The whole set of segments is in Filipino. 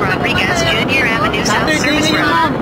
Rodriguez Jr. Avenue South Service Road. ma'am.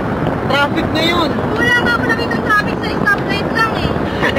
Traffic na yun. Wala nga ako nakita traffic sa stoplight lang eh.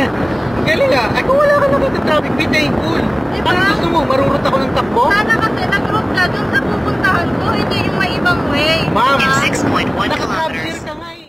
Galing ah. Ay, kung wala ka nakita traffic, be thankful. Diba? Ano gusto mo? Marurot ako ng takbo? Sana kasi nag-group ka dun sa pupuntahan ko. Ito yung may ibang way. Ma'am, In Ah, 6.1 naka-grab kilometers. share ka nga eh.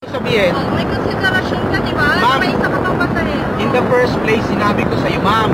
Sabihin, oh, may konsiderasyon ka, di ba? Ma'am. May isa ka pang pasahero. in the first place, sinabi ko sa'yo, ma'am.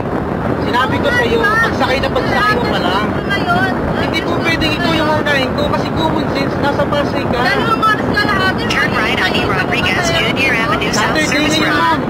Sinabi ko sa'yo, pagsakay na pagsakay mo pa lang. Na. Hindi po pwedeng ito yung unahin ko kasi common sense, nasa Pasay ka. Dalawang oras ka lahat. Turn right on E. Rodriguez Jr. Avenue South na Service yun, Road. ma'am.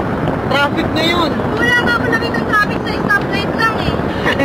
Traffic na yun. Wala nga ako nakita traffic sa stoplight lang eh.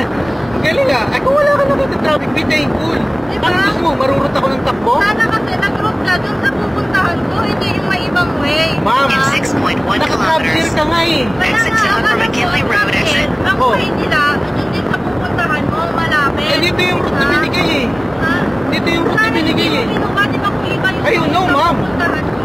Galing ah. Ay, kung wala ka nakita traffic, be thankful. Diba? Ano gusto mo? Marurot ako ng takbo? Sana kasi nag-group ka dun sa pupuntahan ko. Ito yung ibang way. Ma'am, In 6.1 naka-grab share kilometers. ka nga eh. Exit to akala McKinley Road bakit? exit. Ang Oh. way nila, dun din sa pupuntahan mo, malapit. Eh, dito yung route na Ha? binigay eh. Ha? Dito yung route na binigay hindi eh. mo kinuha, di ba kung iba yung Ayun, no, ma'am.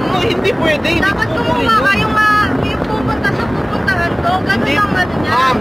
No, hindi pwede. Hindi Dapat kumuha ka yun. yung, ma- yung pupunta sa pupuntahan ko. Ganun Hindi, lang ano niya. ma'am,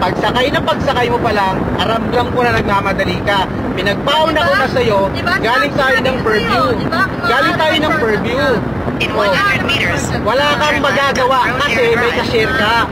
pagsakay na pagsakay mo pa lang, aramdam ko na nagmamadali ka. Pinagpauna ko na sa'yo, Diba? galing tayo ng ko purview. diba? Galing tayo ng Kumakas purview. In Oh. 100 meters. Wala kang magagawa kasi may cashier ka.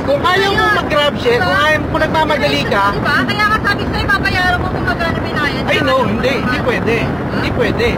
Kung ayaw mo mag-grab share, kung Diba? ayaw mo nagmamadali ka, Diba? Kaya nga sabi sa'yo, babayaran mo kung magkano binayad. ay no, hindi, hindi pwede. Hindi pwede.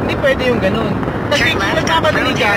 Hindi pwede yung ganun. Kasi kung nagmamadali ka,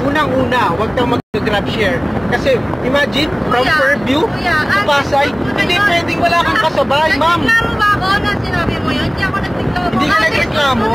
unang-una, huwag kang mag-grab share. Kasi imagine, from Kuya, Fairview kuya, to Pasay, hindi pwedeng wala kang kasabay, ma'am. Nagreklamo ba ako na sinabi mo yun? Hindi ako nagreklamo. Hindi ka nagreklamo.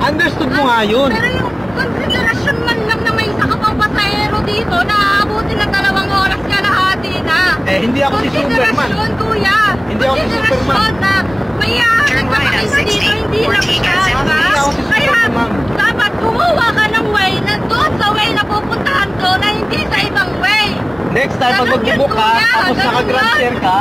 understood mo nga yun. Pero yung konsiderasyon man lang na may isa ka pang pasahero dito na aabutin ng dalawang oras kalahati na. Eh, hindi ako si Superman. Konsiderasyon, kuya. Hindi ako si Konsiderasyon Superman. na may aahatid Turn ka right on pakita dito, 60, hindi lang Ortigas siya, Avenue. diba? Hindi ako si Kaya, Superman. dapat kumuha ka ng way na doon sa way na pupuntahan ko na hindi sa ibang way. Next time, pag yun, ka, tapos naka-grab share ka,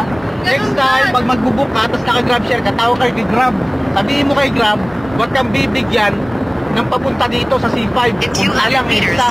next time, pag magbubuk ka, tapos naka-grab share ka, tawag kay Grab. Sabihin mo kay Grab, huwag kang bibigyan ng papunta dito sa C5. In Kung 200 alam, meters. isa.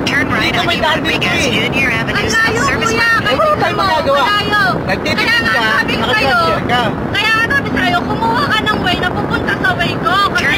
Turn right Dito may daan dito eh. Ang layo, Service kuya. Tayong Mo, magagawa. malayo. Nagtitipid Kaya ka, naka-grab share ka. Kaya nga sabi sa'yo, kumuha ka ng way na pupunta sa way ko. Kasi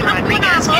up mo na ako.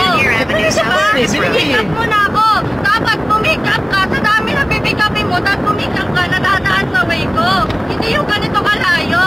Diba? Mo na ako. Dapat pumick up ka. Sa dami na pipick upin mo, dapat pumick up ka na dadaan sa way ko. Hindi yung ganito kalayo.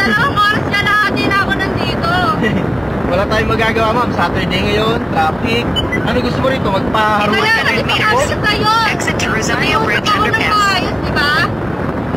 Dalawang oras ka lahat na ako nandito. Wala tayong magagawa, ma'am. Saturday ngayon, traffic. Ano gusto mo rito? Magpaharuan ka ng nagsasabi takbo? Exit to Rosario Bridge Underpass. maayos, di ba?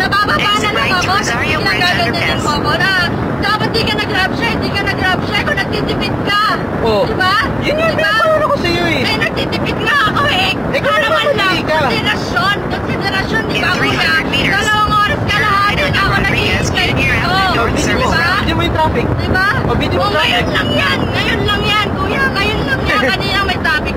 Nabababa na lang ako. Ginagaganyan Underpass. mo ako na dapat di ka nag-grab share, di ka nag-grab share kung nagtitipid ka. Oh. Di ba? Yun yung Di ba? pinapalaro ko sa'yo eh. Eh, nagtitipid nga ako eh. Eh, kung Para man lang, konsiderasyon, konsiderasyon, di ba? 300 meters. Dalawang oras ka lahat, din ako. Avenue Oh, North video mo. Yung traffic. Di ba? Oh, video mo Oh, ngayon traffic. lang yan. Ngayon lang yan, kuya. Ngayon lang yan. Kanina may traffic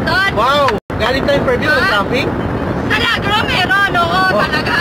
doon. Wow! Galing tayong Fairview ng traffic. Sa Lagro meron, oo, Oh. talaga.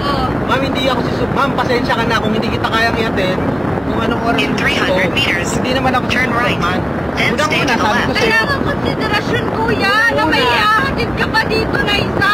Oo. Ma'am, hindi ako si Sub. Ma'am, pasensya ka na kung hindi kita kayang i-attend. Kung anong oras In gusto 300 ko. meters. Hindi naman ako Turn right. Superman. Then Unang stay una, to the ko left. ang konsiderasyon, kuya, na may Una. ihahatid ka pa dito na isa.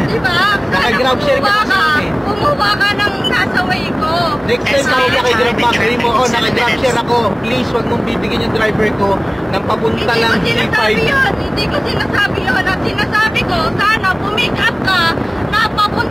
Di ba? Sana Naka-grab share ka kasi kami. Kumuha ka ng nasa way ko. Next time Estimated tawag ka kay time Grab in Bank, sabihin mo, oh, naka-grab share ako. Please, wag mong bibigyan yung driver ko ng papunta Hindi lang ko C5. sinasabi yun. Hindi ko sinasabi yun. At sinasabi ko, sana pumick up ka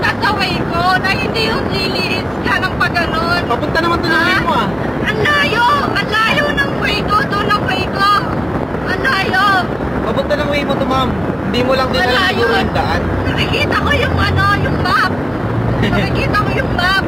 sa way ko na hindi yung liliis ka ng pagganon. Papunta naman to ng way mo ah. Ang layo! Ang layo ng way ko! Doon ang way ko! Ang layo! Papunta ng way mo to, ma'am. Hindi mo lang din alam siguro yung daan. Nakikita ko yung ano, yung map. Nakikita ko yung map.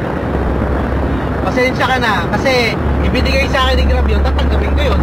Pasensya ka na. Kasi ibinigay sa akin ni Grab yun, tatanggapin ko yun.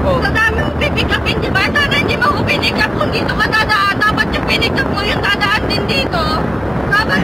Oh. Sa dami mong pipikapin, di ba? Sana hindi mo ako pinikap kung dito ka dadaan. Dapat yung pinikap mo yung dadaan din dito.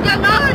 Ganon.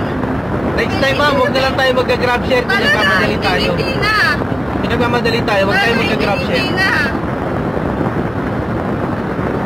Next time, ma'am, huwag na lang tayo magka-grab share hindi, tayo. hindi na. Pinagmamadali tayo, huwag tayo magka-grab share. hindi na.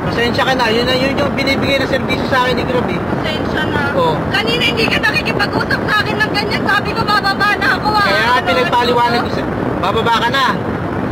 Pasensya ka na, yun, na- yun yung binibigay na servisyo sa akin ni Grab eh. Pasensya na. Oo. Kanina hindi ka nakikipag-usap sa akin ng ganyan. Sabi ko, bababa na ako. ah. Kaya pinagpaliwanag ko sa... Bababa ka na.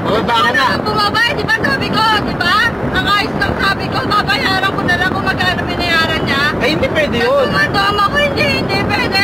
Bababa ka na. Bumaba, di ba sabi ko, di ba? Ang ayos ng sabi ko, babayaran ko na lang kung magkano binayaran niya. Ay, hindi pwede yun. Tumandom ako, hindi, hindi pwede.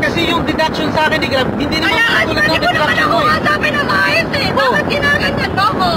Kasi yung deduction sa akin ni Grab, hindi naman Kaya, katulad pwede ng mo naman deduction ako mo eh. kasabi na maayos eh. Oh. Bakit ginaganyan mo ako?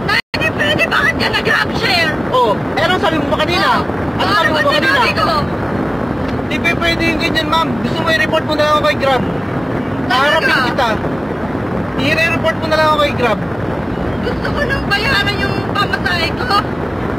Na hindi pwede, bakit ka nag-grab share? Oh, eh anong sabi mo ba kanina? Oh, Ano sabi mo ba kanina? ko? Di pa pwede yung ganyan, ma'am. Gusto mo i-report mo na lang ako kay Grab. Talaga? Haharapin kita. I-report mo na lang ako kay Grab. Gusto ko nang bayaran yung pamasahe ko.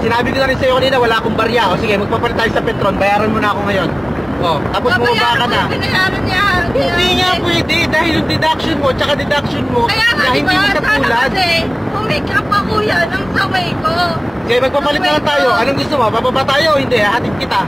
Sinabi ko na rin sa'yo kanina, wala akong barya. O sige, magpapalit tayo sa Petron. Bayaran mo na ako ngayon. O, tapos bumaba ka na. binayaran niya. Hindi nga pwede dahil yung deduction mo tsaka deduction mo Kaya nga, na di hindi mo sana katulad. kasi, up ako yan ang saway ko. Kaya magpapalit na lang tayo. Anong gusto mo? Bababa tayo o hindi? Hatid kita.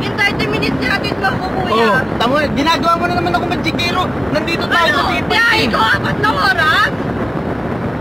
In 30 minutes natin mo ako, kuya. Oo. Tamo, ginagawa mo na naman ako magsikero. Nandito tayo sa Ano? T-Point. Biyahe ko apat na oras?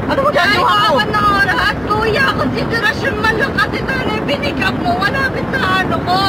Ano Biyahe ko magagawa mo? apat na oras? Kuya, konsiderasyon man lang kasi sana yung pinikap mo. Malapit sa ano ko.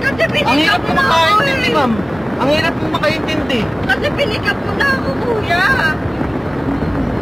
Kasi pinikap mo mo na ako eh. ma'am. Ang hirap mo makaintindi. Kasi pinikap mo na ako, kuya.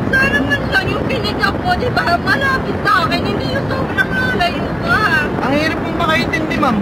Sana man lang yung pinikap mo, di ba? Malapit sa akin, hindi yung sobrang lalayo ka. Ang hirap mo makaintindi, ma'am.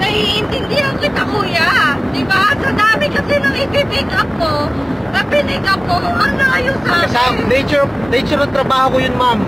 Naiintindihan kita, kuya. Di ba? Sa dami kasi nang ipipick up mo, na pinick up mo, ang layo sa akin. nature, nature ng trabaho ko yun, ma'am.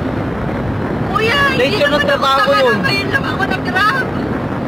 Kuya, hindi Nature ng naman ako trabaho ko yun. ngayon lang ako nag-grab.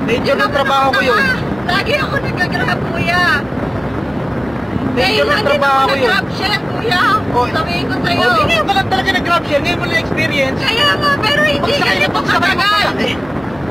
Nature Hindi ng trabaho ko yun. Lagi ako nag-grab, kuya. Ngayon ng lang din ako ko nag-grab share, kuya. Oh, Sabihin ko sa'yo. di nga pala talaga nag-grab share. Ngayon mo lang experience. Kaya nga, pero hindi ganito katagal. Eh,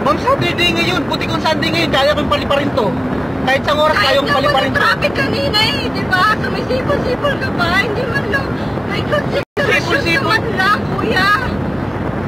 Ma'am, Saturday ngayon. Buti kung Sunday ngayon. Kaya kong paliparin to. Kahit sa oras, Kahit kaya kong na paliparin to. traffic kanina eh, di ba? Sumisipol-sipol ka pa, hindi man lang. May consideration Sipol-sipol. naman lang, kuya.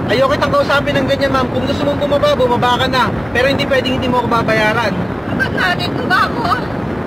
Ayaw kitang kausapin ng ganyan, ma'am. Kung gusto mong bumaba, bumaba ka na. Pero hindi pwedeng hindi mo ako babayaran. Ba't natin ko ba ako?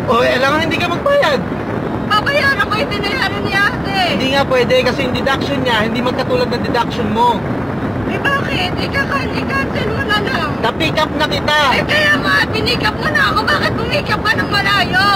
O, eh, alam hindi ka magbayad. Babayaran ko yung binayaran ni ate. Hindi nga pwede kasi yung deduction niya, hindi magkatulad ng deduction mo. Eh bakit? Ika- mo na Na-pick up na kita. Eh kaya nga, pinikap mo na ako. Bakit pumikap ka ng malayo?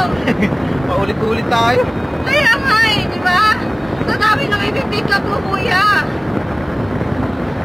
Paulit-ulit tayo. Kaya nga eh, di ba? Sa dami nang ipipick up mo, kuya.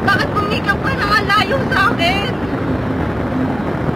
Bakit pumikap ka ng malayo sa akin?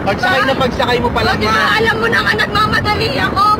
Pagsakay na pagsakay mo pala O, di ba, nga. alam mo na nga nagmamadali ako.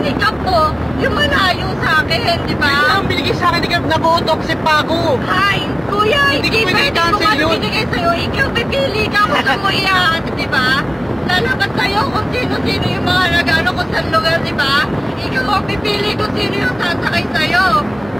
Pinikap mo yung malayo sa akin, di ba? ang binigay sa akin ni Gab? Nabutok si Paco. Ay, kuya, Hindi ko ko nga yun. binigay sa'yo. Ikaw pipili ka kung saan mo iaan, di ba? Lalabas sa'yo kung sino-sino yung mga nagano kung saan lugar, di ba? Ikaw ang pipili kung sino yung sasakay sa'yo.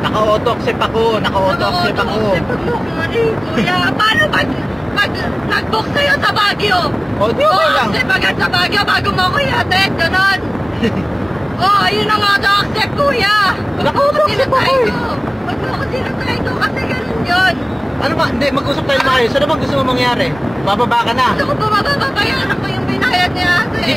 Naka-otok si Paco. Naka-otok si Paco. Naka-auto, mali, kuya. Paano pag, pag nag-book sa'yo sa Baguio? O, di Oo, lang. kasi pag sa Baguio, bago mo ako ihatid, ganon. Oh, ayun ang auto accept, kuya. Huwag mo Naka-auto ako accept ako sinasay eh. ko. Huwag mo ako sinasay ko kasi ganun yun. Ano ba? Hindi, mag-usap tayo maayos. Ano bang gusto mo mangyari? Bababa ka na. Gusto ko bumababayaran ko yung binayad ni ate. Hindi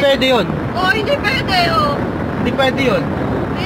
pwede yun. Oo, hindi pwede, oh. Hindi pwede yun.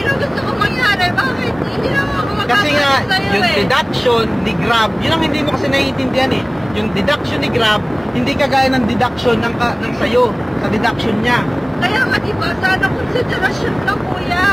Ang gusto ko mangyari. Bakit? Hindi na ako Kasi nga, sa'yo yung eh. deduction ni Grab, yun ang hindi mo kasi naiintindihan eh. Yung deduction ni Grab, hindi kagaya ng deduction ng, ka, ng sayo, sa deduction niya. Kaya nga, di ba? Sana konsiderasyon lang, kuya.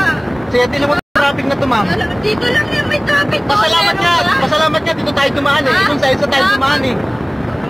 Sige, tinan mo yung traffic na to, ma'am. Alam, dito lang yung may traffic. Pasalamat nga, ba? pasalamat nga, dito tayo dumaan eh. Itong sa isa tayo dumaan eh.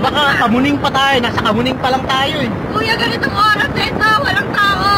Baka kamuning pa tayo, nasa kamuning pa lang tayo eh. Kuya, ganitong oras na ito, walang tao.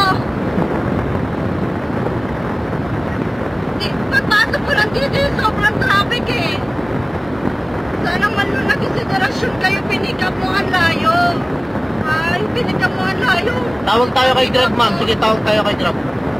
Pagpasok ko lang dito yung sobrang traffic eh. Sana man nung nagkonsiderasyon kayo, pinikap mo ang layo. Pinikap mo ang layo. Tawag tayo kay Grab, ma'am. Sige, tawag tayo kay Grab.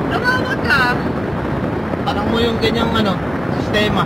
Tumawag ka. Tanong mo yung ganyang ano, sistema.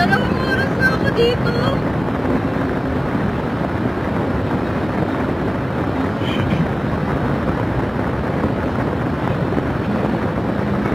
Dalawang oras na ako dito.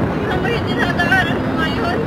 Ano naman yung dinadaanan mo ngayon?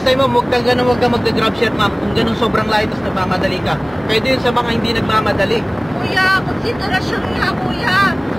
Next time, ma'am, huwag kang ganun, huwag kang magka-grab share, ma'am. Kung ganun sobrang layo, tapos nagmamadali ka. Pwede yun sa mga hindi nagmamadali. Kuya, konsiderasyon nga kuya.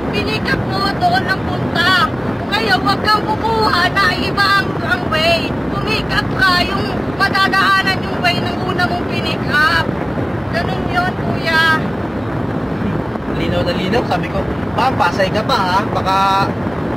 Pinikap mo doon ang punta. Kaya huwag kang kukuha na iba ang, ang way. Pumikap ka yung madadaanan yung way ng una mong pinikap. Ganun yun, kuya. Linaw na linaw, sabi ko, ma'am, pasay ka pa ha. Baka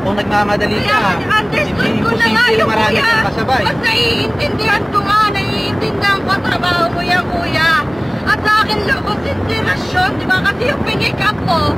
kung nagmamadali Kaya ka, understood ko na yung marami kuya. kang kasabay. Mas naiintindihan ko nga, naiintindihan ko trabaho ko yan, kuya. At sa akin lang konsiderasyon, di ba? Kasi yung pinick up mo,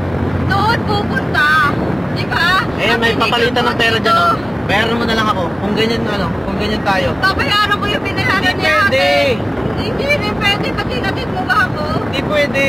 doon pupunta. Di ba? Eh, Ang may papalitan ng pera mo dyan, oh. Bayaran mo na lang ako. Kung ganyan, ano, kung ganyan tayo. Babayaran ko yung binayaran Hindi niya. pwede. Hindi rin pwede. Ba't tinatid mo ba ako? Hindi pwede.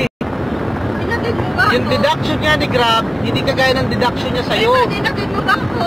Tinatid mo ba Yung ako? deduction nga ni Grab, hindi kagaya ng deduction niya sa'yo. Eh, tinatid mo ba ako?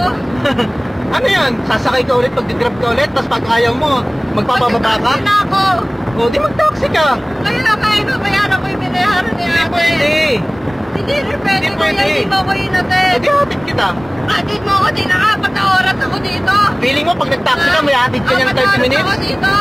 Ano yan? Sasakay ka ulit, pag-grab ka ulit, tapos pag ayaw mo, magpapababa ka? Magkataksi na ako. O, di mag-taxi ka. Kaya nga eh, babayaran ko yung binayaran ni Hindi ate. pwede. Hindi rin pwede. Hindi pwede. hindi mo ko O, inatid. di hatid kita. Atid mo ako din na apat na oras ako dito. Feeling mo, pag nag-taxi ka, may hatid ka niya ng Apat na 30 oras minutes? ako dito.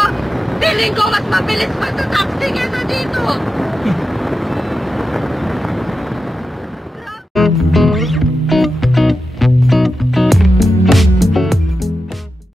Feeling ko mas mabilis pa sa taxi kesa dito.